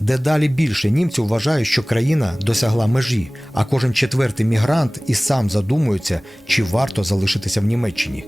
Дедалі більше німців вважають, що країна досягла межі, а кожен четвертий мігрант і сам задумується, чи варто залишитися в Німеччині.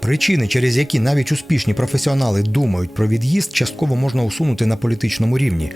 Причини, через які навіть успішні професіонали думають про від'їзд, частково можна усунути на політичному рівні.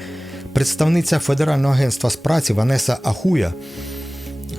Представниця Федерального агентства з праці Ванеса Ахуя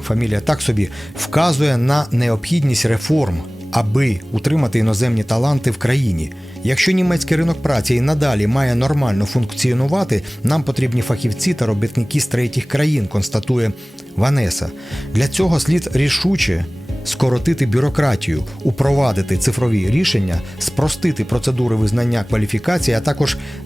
фамілія так собі, вказує на необхідність реформ, аби утримати іноземні таланти в країні. Якщо німецький ринок праці і надалі має нормально функціонувати, нам потрібні фахівці та робітники з третіх країн, констатує Ванеса. Для цього слід рішуче скоротити бюрократію, упровадити цифрові рішення, спростити процедури визнання кваліфікації, а також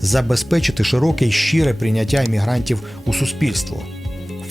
забезпечити широке й щире прийняття іммігрантів у суспільство.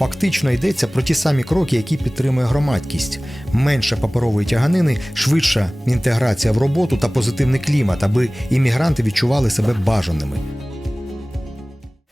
Фактично йдеться про ті самі кроки, які підтримує громадськість: менше паперової тяганини, швидша інтеграція в роботу та позитивний клімат, аби іммігранти відчували себе бажаними.